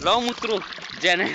ब्रह्मपुत्र जाने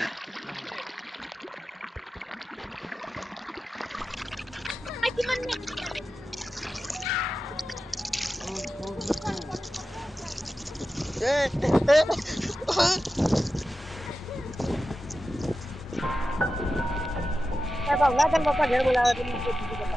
Saya bang, lah kan bapak dia bola tu mesti cuci kan.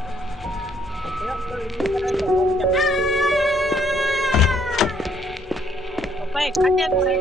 Bapak, kacau boleh.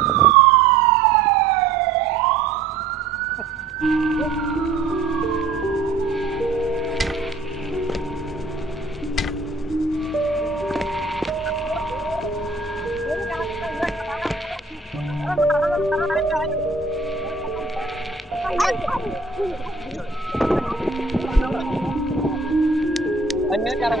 Hanya sekarang.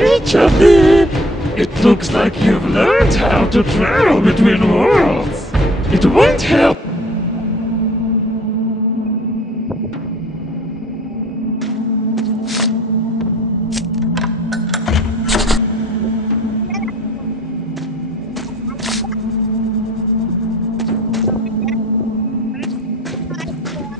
Hey, Chubby! It looks like you've learned how to travel between worlds. It won't help